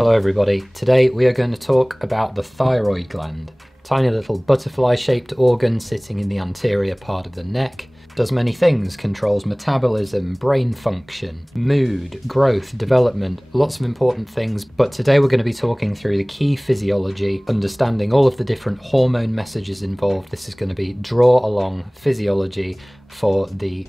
Hello everybody. Today we are going to talk about the thyroid gland. Tiny little butterfly shaped organ sitting in the anterior part of the neck. Does many things, controls metabolism, brain function, mood, growth, development, lots of important things. But today we're going to be talking through the key physiology, understanding all of the different hormone messages involved. This is going to be draw along physiology for the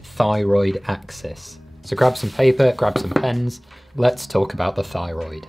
thyroid axis. So grab some paper, grab some pens, let's talk about the thyroid.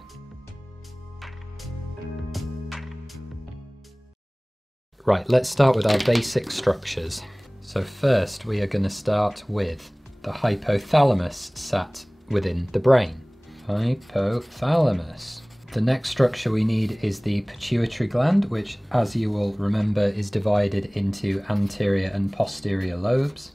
Right, let's start with our basic structures. So first we are going to start with the hypothalamus sat within the brain. Hypothalamus. The next structure we need is the pituitary gland, which as you will remember is divided into anterior and posterior lobes.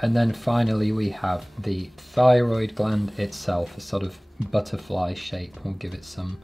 And then finally we have the thyroid gland itself, a sort of butterfly shape. We'll give it some,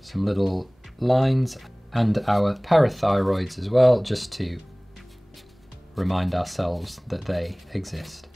some little lines and our parathyroids as well, just to remind ourselves that they exist.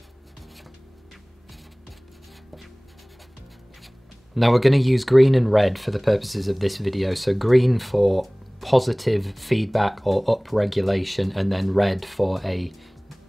Now we're going to use green and red for the purposes of this video. So green for positive feedback or upregulation and then red for a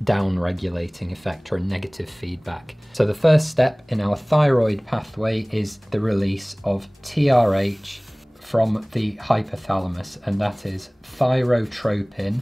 down regulating effect or a negative feedback. So the first step in our thyroid pathway is the release of TRH from the hypothalamus and that is thyrotropin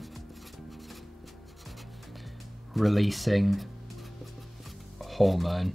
releasing hormone.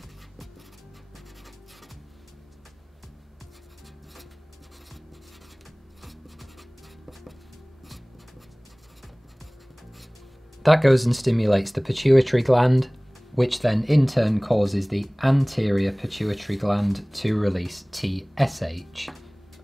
That goes and stimulates the pituitary gland, which then in turn causes the anterior pituitary gland to release TSH,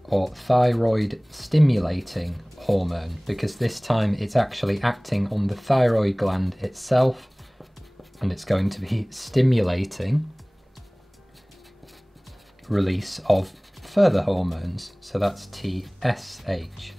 or thyroid stimulating hormone, because this time it's actually acting on the thyroid gland itself, and it's going to be stimulating release of further hormones, so that's TSH.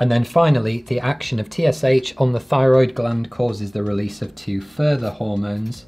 And then finally, the action of TSH on the thyroid gland causes the release of two further hormones,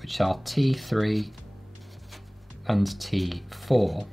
which are T3 and T4.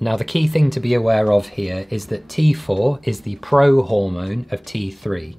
Now the key thing to be aware of here is that T4 is the pro-hormone of T3.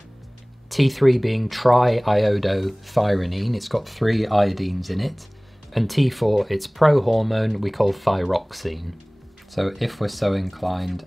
T3 being triiodothyronine, it's got three iodines in it, and T4, its pro-hormone, we call thyroxine. So if we're so inclined,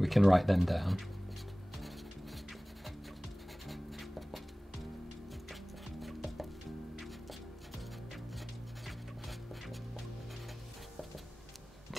we can write them down.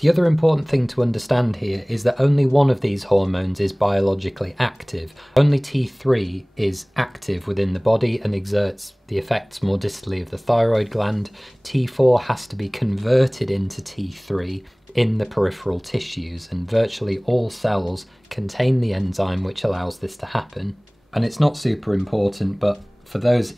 The other important thing to understand here is that only one of these hormones is biologically active. Only T3 is active within the body and exerts the effects more distally of the thyroid gland. T4 has to be converted into T3 in the peripheral tissues and virtually all cells contain the enzyme which allows this to happen. And it's not super important, but for those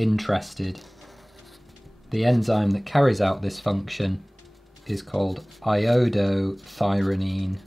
interested, the enzyme that carries out this function is called iodothyronine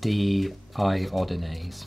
deiodinase.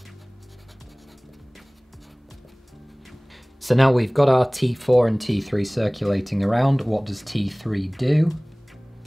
So now we've got our T4 and T3 circulating around. What does T3 do?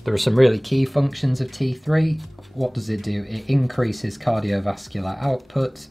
There are some really key functions of T3. What does it do? It increases cardiovascular output.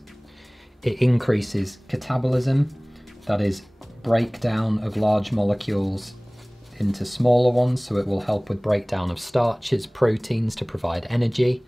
It increases catabolism, that is breakdown of large molecules into smaller ones, so it will help with breakdown of starches, proteins to provide energy.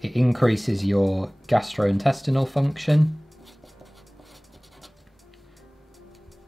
It increases your gastrointestinal function,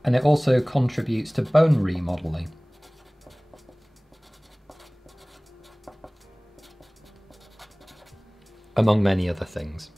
and it also contributes to bone remodeling. Among many other things.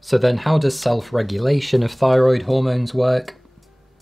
So then how does self-regulation of thyroid hormones work?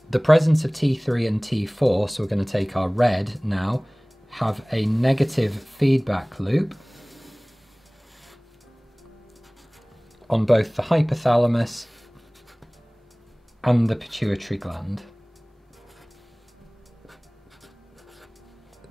The presence of T3 and T4, so we're going to take our red now, have a negative feedback loop on both the hypothalamus and the pituitary gland.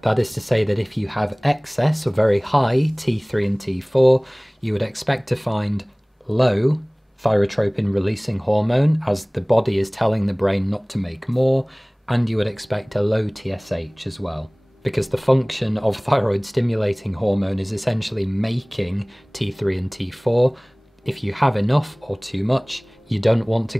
That is to say that if you have excess or very high T3 and T4, you would expect to find low thyrotropin releasing hormone as the body is telling the brain not to make more, and you would expect a low TSH as well. Because the function of thyroid stimulating hormone is essentially making T3 and T4. If you have enough or too much, you don't want to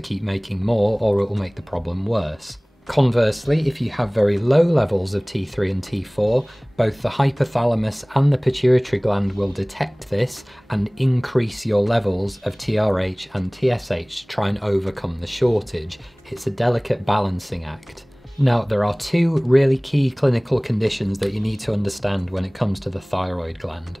keep making more or it will make the problem worse. Conversely, if you have very low levels of T3 and T4, both the hypothalamus and the pituitary gland will detect this and increase your levels of TRH and TSH to try and overcome the shortage. It's a delicate balancing act. Now, there are two really key clinical conditions that you need to understand when it comes to the thyroid gland.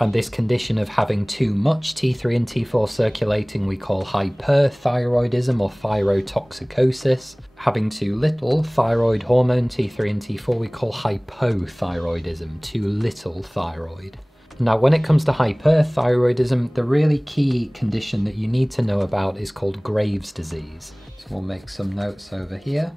And this condition of having too much T3 and T4 circulating we call hyperthyroidism or thyrotoxicosis. Having too little thyroid hormone T3 and T4 we call hypothyroidism, too little thyroid. Now, when it comes to hyperthyroidism, the really key condition that you need to know about is called Graves' disease. So we'll make some notes over here.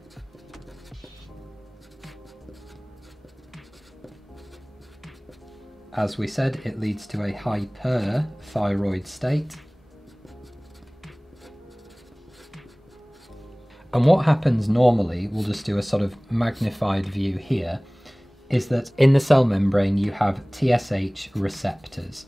As we said, it leads to a hyperthyroid state. And what happens normally, we'll just do a sort of magnified view here, is that in the cell membrane you have TSH receptors.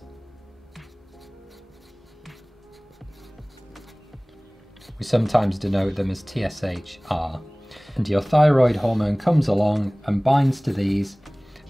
We sometimes denote them as TSHR. And your thyroid hormone comes along and binds to these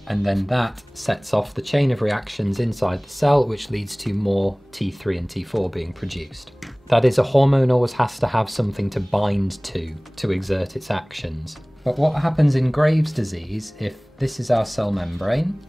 and then that sets off the chain of reactions inside the cell, which leads to more T3 and T4 being produced. That is, a hormone always has to have something to bind to, to exert its actions. But what happens in Graves' disease, if this is our cell membrane,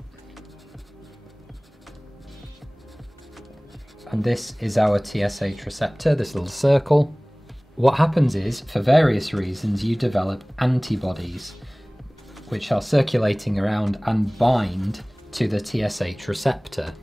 and this is our TSH receptor, this little circle, what happens is, for various reasons, you develop antibodies which are circulating around and bind to the TSH receptor.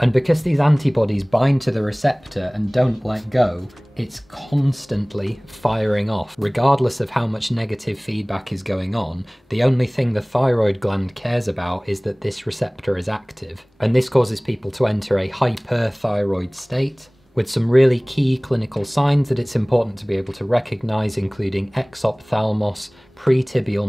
And because these antibodies bind to the receptor and don't let go, it's constantly firing off. Regardless of how much negative feedback is going on, the only thing the thyroid gland cares about is that this receptor is active. And this causes people to enter a hyperthyroid state, with some really key clinical signs that it's important to be able to recognize, including exophthalmos, pretibial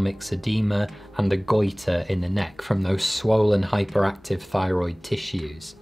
myxedema, and a goiter in the neck from those swollen hyperactive thyroid tissues.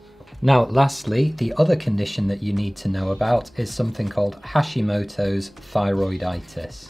Now, lastly, the other condition that you need to know about is something called Hashimoto's thyroiditis.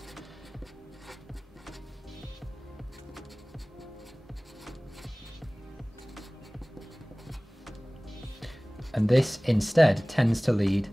And this instead tends to lead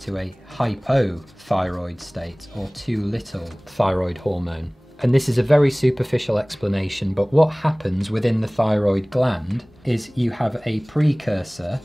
to a hypothyroid state or too little thyroid hormone. And this is a very superficial explanation, but what happens within the thyroid gland is you have a precursor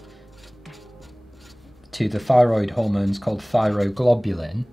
to the thyroid hormones called thyroglobulin,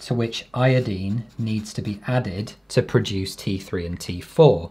to which iodine needs to be added to produce T3 and T4.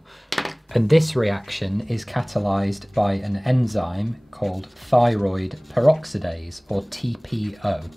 And this reaction is catalyzed by an enzyme called thyroid peroxidase, or TPO.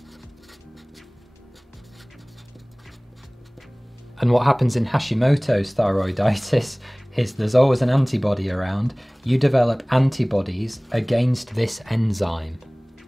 And what happens in Hashimoto's thyroiditis is there's always an antibody around. You develop antibodies against this enzyme,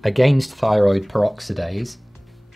against thyroid peroxidase,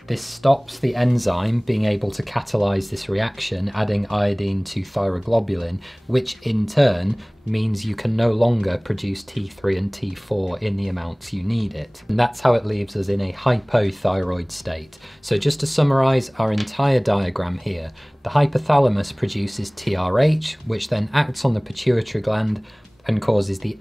this stops the enzyme being able to catalyze this reaction, adding iodine to thyroglobulin, which in turn means you can no longer produce T3 and T4 in the amounts you need it. And that's how it leaves us in a hypothyroid state. So just to summarize our entire diagram here, the hypothalamus produces TRH, which then acts on the pituitary gland and causes the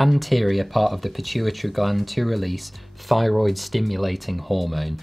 anterior part of the pituitary gland to release thyroid stimulating hormone,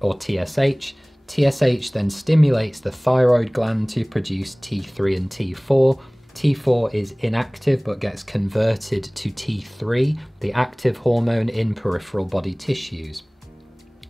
or TSH. TSH then stimulates the thyroid gland to produce T3 and T4. T4 is inactive but gets converted to T3, the active hormone in peripheral body tissues.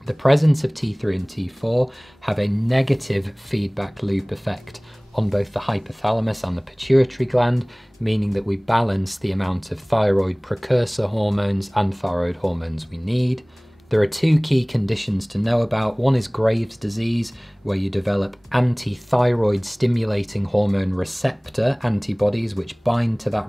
The presence of T3 and T4 have a negative feedback loop effect on both the hypothalamus and the pituitary gland, meaning that we balance the amount of thyroid precursor hormones and thyroid hormones we need. There are two key conditions to know about. One is Graves' disease, where you develop anti-thyroid stimulating hormone receptor antibodies which bind to that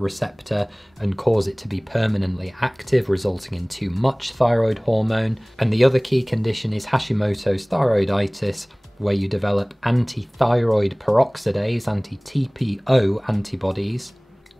receptor and cause it to be permanently active, resulting in too much thyroid hormone. And the other key condition is Hashimoto's thyroiditis, where you develop anti-thyroid peroxidase, anti-TPO antibodies,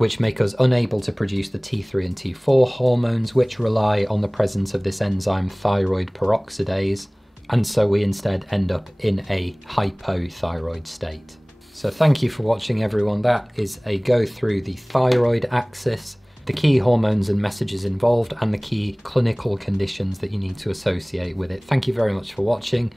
which make us unable to produce the T3 and T4 hormones, which rely on the presence of this enzyme thyroid peroxidase, and so we instead end up in a hypothyroid state. So thank you for watching everyone. That is a go through the thyroid axis, the key hormones and messages involved, and the key clinical conditions that you need to associate with it. Thank you very much for watching.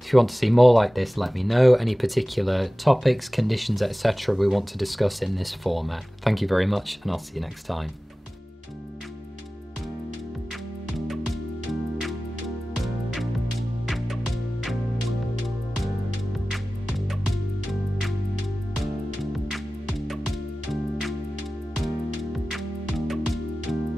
If you want to see more like this, let me know. Any particular topics, conditions, etc. we want to discuss in this format. Thank you very much and I'll see you next time.